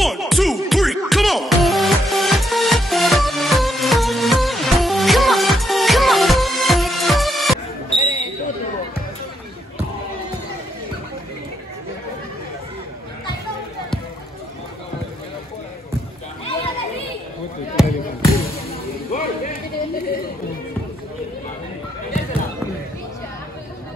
One, two, three, come on. Come on, come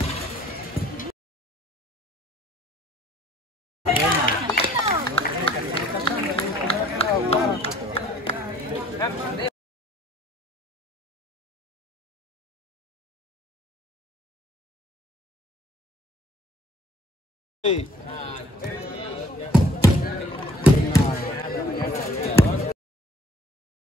on.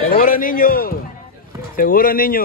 Seguro, niño. Seguro, niño.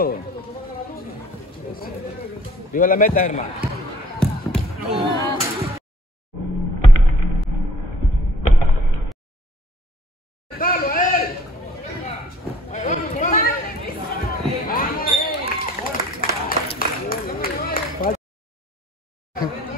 Viva la meta, hermano.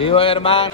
Viva, hermano.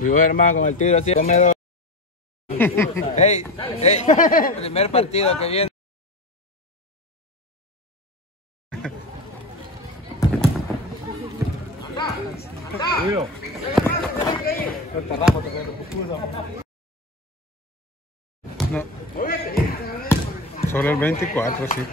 Vivo hermano con el tiro así. Comedor. Hey, hey, primer partido que viene. Solo el 24, sí.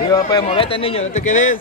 Vivo, pues movete niño, no te quedes.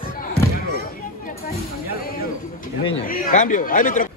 Niño, cambio, árbitro.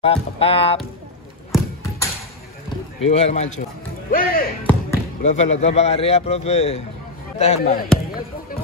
Pap, pap. Vivo el mancho. Profe, los dos van arriba, profe. Este es el man.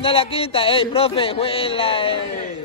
profe, no la quinta! ¡Ey, profe, juela! ey!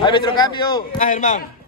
Árbitro cambio. Ah, Germán.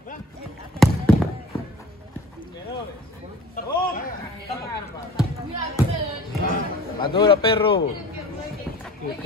Más duro, perro. Ey,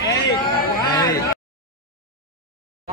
ey.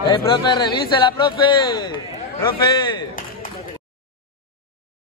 Ey, profe, revísela, profe. Profe.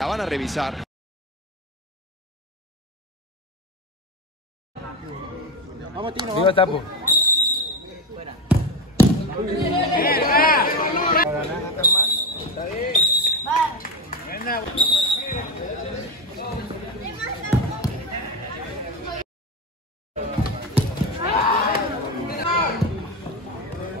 La van a revisar. Viva Tapo.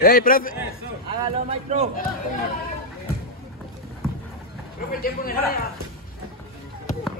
¡Ey, profe! Maestro.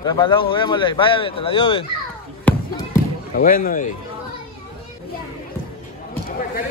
Respaldón, juguémosle. Vaya, ve, te la dio, ve. Está bueno, ve.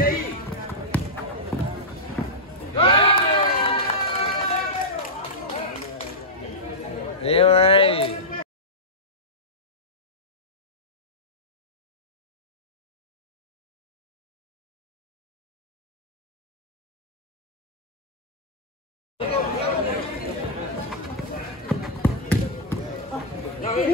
Ey,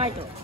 Buena, maestro.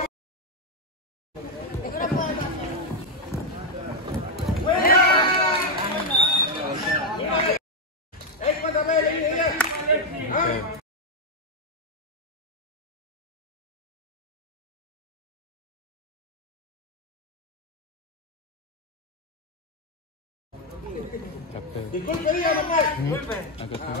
Disculpe, dígame, pues.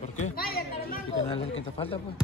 ¿Por qué? ¿Y que darle quinta falta, pues?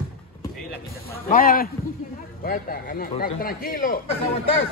Falta, ah, no, cal- tranquilo, vas a aguantar.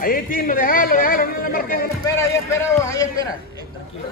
Ahí, Tino, déjalo, déjalo, no le marques, no espera, ahí espera vos, ahí espera. Eh, Tranquilo.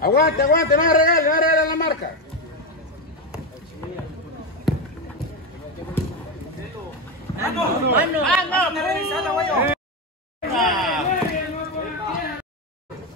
Aguante, aguante, no se regale, no regale la marca.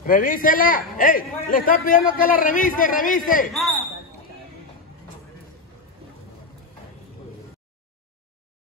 Revísela. ¡Ey! Le está pidiendo que la revise, revise.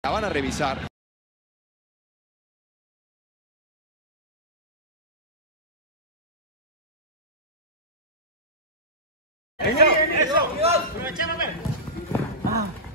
La van a revisar.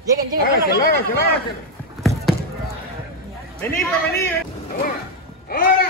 Lleguen, lleguen. Hágaselo, hágaselo, hágaselo. Vení, pues, vení. Ahora. Ahora.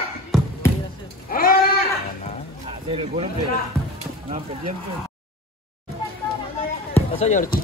Ahora. Pasó George.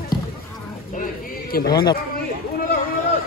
¿Qué onda? Uno, dos, uno, dos.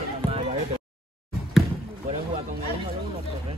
Jugar con el uno correr.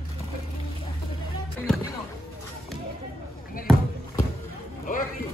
Ahora sí.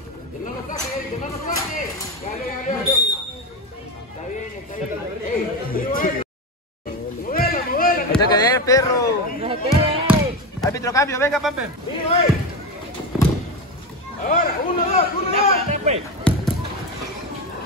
¡No te quedes, perro! Árbitro cambio, venga, Pampe. Ahora, uno, dos, uno, dos.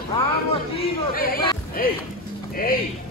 Vamos, Tino. Ey, ey.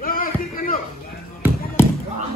No, así que no.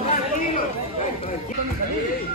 Tranquilo. Tranquilo. Ey.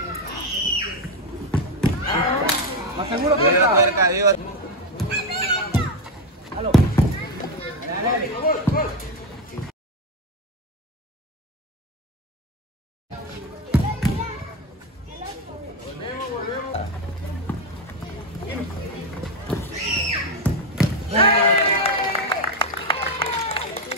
¿Más seguro que está? Cerca, Diego.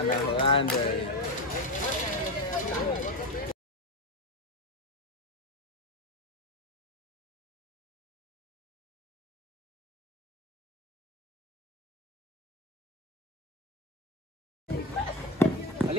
Anda jugando. eh.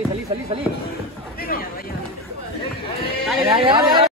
Salí, salí, salí, salí. Dale, dale, dale.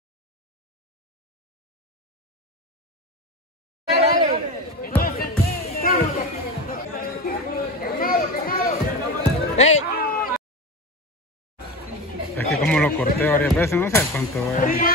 Es que como lo corté varias veces, no sé cuánto voy a... Arriba,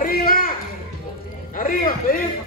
arriba, arriba, pedí,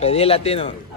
pedí la latino.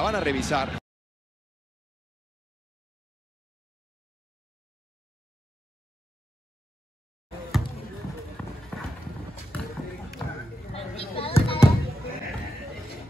La van a revisar.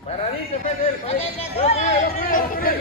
Paradito, ese es él, ahí. Lo puede, lo puede, lo puede.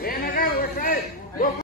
Bien agarrado, ese es. Lo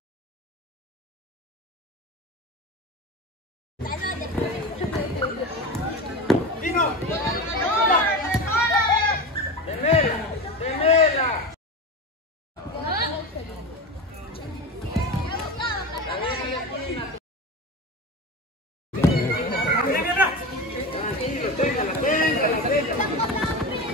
Tino. Temela, temela.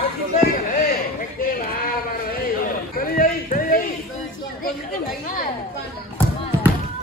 Aquí téngala, eh. Qué bárbaro, eh. Salí de ahí, salí de ahí.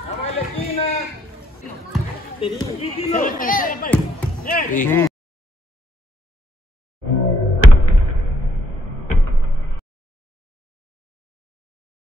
Vamos a la esquina. Aquí, Tino.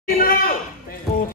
Tino.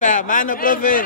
La mano, profe.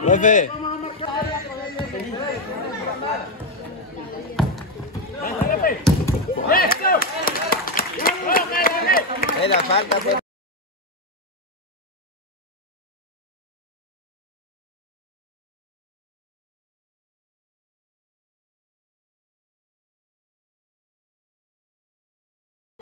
Profe. Era falta, pues.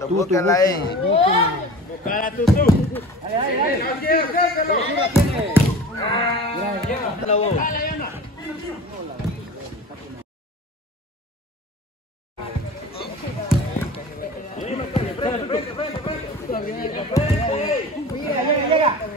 Búscala ahí.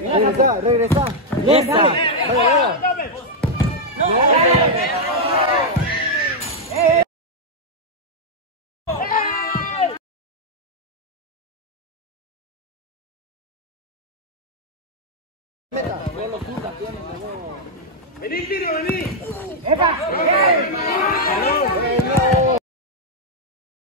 Regresa, regresa. Regresa.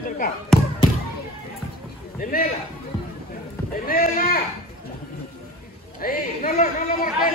Tocar. Denela. Denela. Ahí, no lo, no lo marques.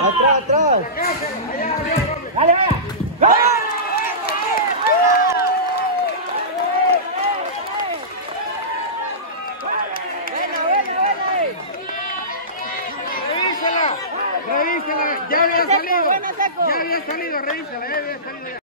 Atrás, atrás. Revísala. Revísala. Ya había salido. Ya había salido, revísala. Ya había salido. ya.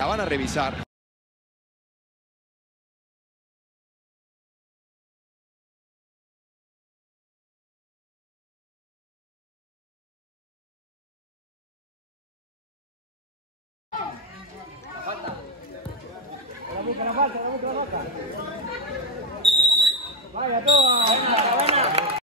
La van a revisar.